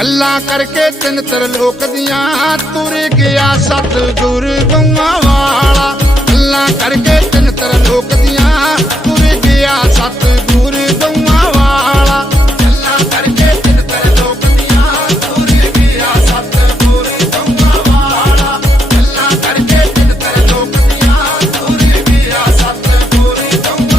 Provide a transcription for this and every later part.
ਗੱਲਾਂ ਕਰਕੇ ਤਿੰਨ ਤਰ ਲੋਕ ਦੀਆਂ ਤੁਰ ਗਿਆ ਸਤਿਗੁਰ ਗਊਆਂ ਵਾਲਾ। ਗੱਲਾਂ ਕਰਕੇ ਤਿੰਨ ਤਰ ਲੋਕ ਦੀਆਂ ਤੁਰ ਗਿਆ ਸਤਿਗੁਰ ਗਊਆਂ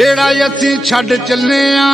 ਜਿਹੜਾ ਅਸੀਂ ਛੱਡ ਚੱਲੇ ਆ,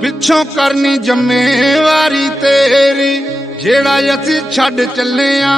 ਪਿੱਛੋਂ ਕਰਨੀ ਜ਼ਿੰਮੇਵਾਰੀ ਤੇਰੀ। ਜਿਹੜਾ ਅਸੀਂ ਛੱਡ ਚੱਲੇ ਆ,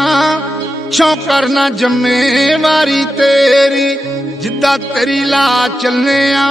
ਪਿੱਛੋਂ ਕਰਨਾ ਜ਼ਿੰਮੇਵਾਰੀ ਤੇਰੀ। ਜਿੱਦਾਂ ਤੇਰੀ ਲਾ ਚੱਲੇ ਆ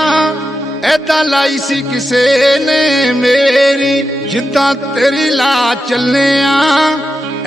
ਐਦਾਂ ਲਾਈ ਸੀ ਕਿਸੇ ਨੇ ਮੇਰੀ। ਜਿੱਦਾਂ ਤੇਰੀ ਲਾ ਚੱਲੇ ਆ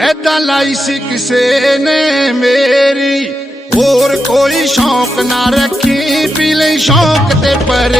ਐਦਾਂ ਲਾਈ ਸੀ ਕਿਸੇ ਨੇ ਮੇਰੀ। ਹੋਰ ਕੋਈ ਸ਼ੌਕ ਨਾ ਰੱਖੀ ਪੀ ਲਈ ਸ਼ੌਕ ਤੇ ਪ੍ਰੇਮ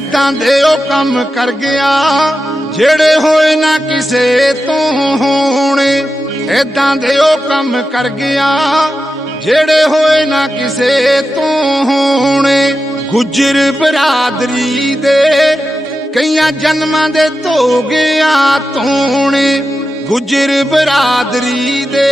ਐਦਾਂ ਦੇ ਉਹ ਕੰਮ ਕਰ ਗਿਆ। ਜਿਹੜੇ ਹੋਏ ਨਾ ਕਿਸੇ ਤੋਂ ਹੋਣੇ ਐਦਾਂ ਦੇ ਉਹ ਕੰਮ ਕਰ ਗਿਆ। ਜਿਹੜੇ ਹੋਏ ਨਾ ਕਿਸੇ ਤੋਂ ਹੋਣੇ, ਗੁਜਰ ਬਰਾਦਰੀ ਦੇ ਕਈਆਂ ਜਨਮਾਂ ਦੇ ਧੋ ਗਿਆ ਤੋਣੇ ਗੁਜਰ ਬਰਾਦਰੀ ਦੇ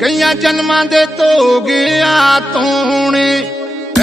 ਕਈਆਂ ਜਨਮਾਂ ਦੇ ਧੋ ਗਿਆ ਤੋਣੇ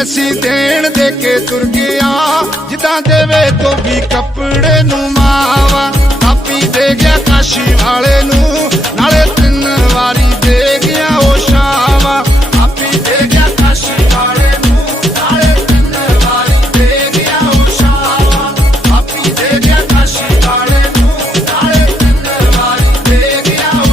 ਐਸੀ ਦੇਣ ਦੇ ਕੇ ਤੁਰ ਗਿਆ। ਜਿੱਦਾਂ ਦੇਵੇ ਧੋਬੀ ਕੱਪੜੇ ਨੂੰ ਮਾਵਾ। ਆਪੀ ਦੇ ਗਿਆ ਕਾਸ਼ੀ ਵਾਲੇ ਨੂੰ।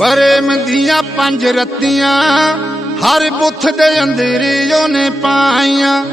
ਪ੍ਰੇਮ ਦੀਆਂ ਪੰਜ ਰੱਤੀਆਂ, ਹਰ ਬੁੱਥ ਦੇ ਅੰਦਰ ਉਹਨੇ ਪਾਈਆਂ।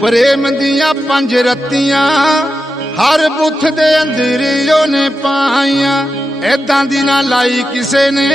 ਪ੍ਰੇਮ ਦੀਆਂ ਪੰਜ ਰੱਤੀਆਂ, ਹਰ ਬੁੱਥ ਦੇ ਅੰਦਰ ਉਹਨੇ ਪਾਈਆਂ। ਐਦਾਂ ਦੀ ਨਾ ਲਾਈ ਕਿਸੇ ਨੇ,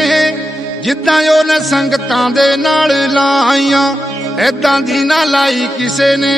ਜਿੱਦਾਂ ਉਹਨੇ ਸੰਗਤਾਂ ਦੇ ਨਾਲ ਲਾਈਆਂ। ਐਦਾਂ ਦੀ ਨਾ ਲਾਈ ਕਿਸੇ ਨੇ,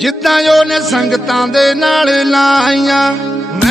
ਜਿੱਦਾਂ ਉਹਨੇ ਸੰਗਤਾਂ ਦੇ ਨਾਲ ਲਾਈਆਂ।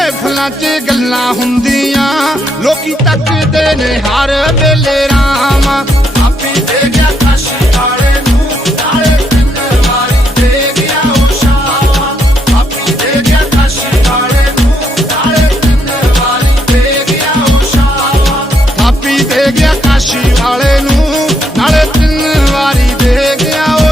ਮਹਿਫਲਾਂ 'ਚ ਗੱਲਾਂ ਹੁੰਦੀਆਂ। ਲੋਕੀ ਤੱਕਦੇ ਨੇ ਹਰ ਵੇਲੇ ਰਾਮ। ਆਪੀ ਦੇ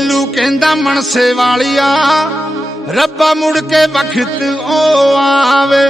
ਬਿੱਲੂ ਕਹਿੰਦਾ ਮਨਸੇ ਵਾਲਿਆ, ਰੱਬਾ ਮੁੜ ਕੇ ਵਕਤ ਓ ਆਵੇ।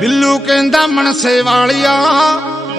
ਬਿੱਲੂ ਕਹਿੰਦਾ ਮਨਸੇ ਵਾਲਿਆ,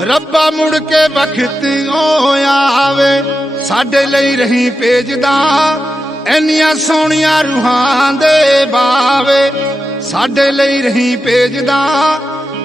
ਰੱਬਾ ਮੁੜ ਕੇ ਵਕਤ ਉਹ ਆਵੇ। ਸਾਡੇ ਲਈ ਰਹੀ ਭੇਜਦਾ ਐਨੀਆਂ ਸੋਹਣੀਆਂ ਰੂਹਾਂ ਦੇ ਬਾਵੇ। ਸਾਡੇ ਲਈ ਰਹੀ ਭੇਜਦਾ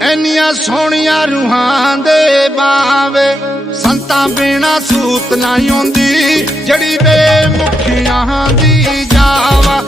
ਐਨੀਆਂ ਸੋਹਣੀਆਂ ਰੂਹਾਂ ਦੇ ਬਾਵੇ। ਸੰਤਾਂ ਬਿਨਾ ਸੂਤ ਨਾ ਆਉਂਦੀ ਜੜੀ ਬੇਮੁਖੀਆਂ ਦੀ ਜਾਵਾ।